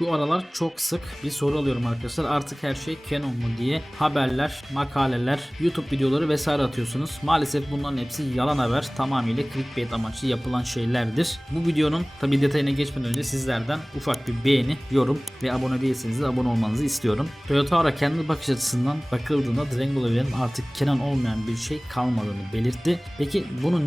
Bu aralar çok sık bir soru alıyorum arkadaşlar. Artık her şey Canon mu diye haberler, makaleler, YouTube videoları vesaire atıyorsunuz. Maalesef bunların hepsi yalan haber. Tamamıyla clickbait amaçlı yapılan şeylerdir. Bu videonun tabi detayına geçmeden önce sizlerden ufak bir beğeni, yorum ve abone değilseniz de abone olmanızı istiyorum. Toyota Aura kendi bakış açısından bakıldığında Durango Love'nin artık Canon olmayan bir şey kalmadığını belirtti. Peki bunu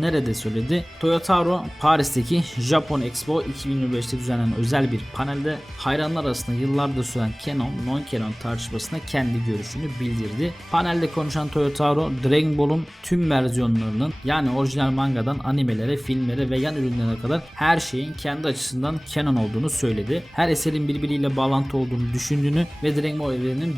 nerede söyledi? Toyota Paris'teki Japon Expo 2025'te düzenlenen özel bir panelde hayranlar arasında yıllardır süren Canon non-Canon tartışmasına kendi görüşünü bildirdi. Panelde konuşan Toyota Aura Dragon Ball'un tüm versiyonlarının yani orijinal mangadan animelere, filmlere ve yan ürünlere kadar her şeyin kendi açısından Canon olduğunu söyledi. Her eserin birbiriyle bağlantı olduğunu düşündüğünü ve Dragon Ball evreninin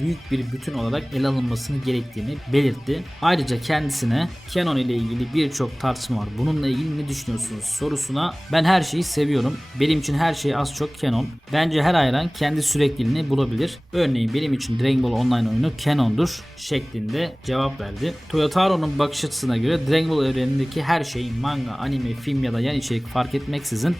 büyük bir bütün olarak ele alınmasını gerektiğini belirtti. Ayrıca kendisine Canon ile ilgili birçok tartışma var. Bununla ilgili ne düşünüyorsunuz sorusuna ben her şeyi seviyorum. Benim için her şey az çok Canon. Bence her hayran kendi sürekliliğini bulabilir. Örneğin benim için Dragon Ball Online oyunu Canon'dur şeklinde cevap verdi. Toyotaro'nun bakış açısına göre Dragon Ball evrenindeki her şey manga, anime, film ya da yan içerik fark etmeksizin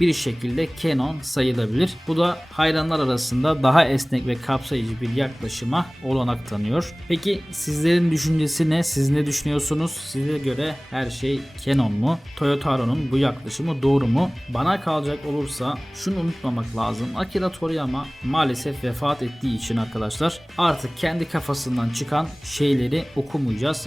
bir şekilde Canon sayılabilir. Bu da hayranlar arasında daha esnek ve kapsayıcı bir yaklaşıma olanak tanıyor. Peki sizlerin düşüncesi ne? Siz ne düşünüyorsunuz? Size göre her şey Canon mu? Toyotaro'nun bu yaklaşımı doğru mu? Bana kalacak olursa şunu unutmamak lazım. Akira Toriyama maalesef vefat ettiği için arkadaşlar artık kendi kafasından çıkan şeyleri okumayacağız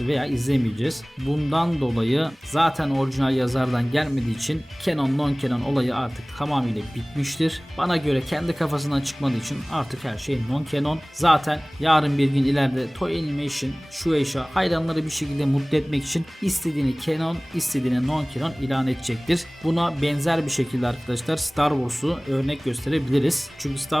veya izlemeyeceğiz. Bundan dolayı zaten orijinal yazardan gelmediği için Canon non Canon olayı artık tamamıyla bitmiştir. Bana göre kendi kafasından çıkmadığı için artık her şey non Canon. Zaten yarın bir gün ileride Toy Animation, Shueisha hayranları bir şekilde mutlu etmek için istediğini Canon, istediğini non Canon ilan edecektir. Buna benzer bir şekilde arkadaşlar Star Wars'u örnek gösterebiliriz. Çünkü Star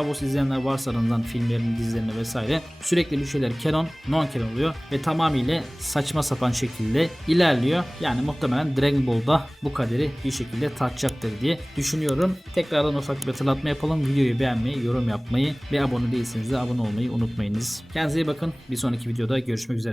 Wars izleyenler varsa aranızdan filmlerini, dizilerini vesaire sürekli bir şeyler canon, non canon oluyor ve tamamıyla saçma sapan şekilde ilerliyor. Yani muhtemelen Dragon Ball'da bu kaderi bir şekilde tatacaktır diye düşünüyorum. Tekrardan ufak bir hatırlatma yapalım. Videoyu beğenmeyi, yorum yapmayı ve abone değilseniz de abone olmayı unutmayınız. Kendinize iyi bakın. Bir sonraki videoda görüşmek üzere.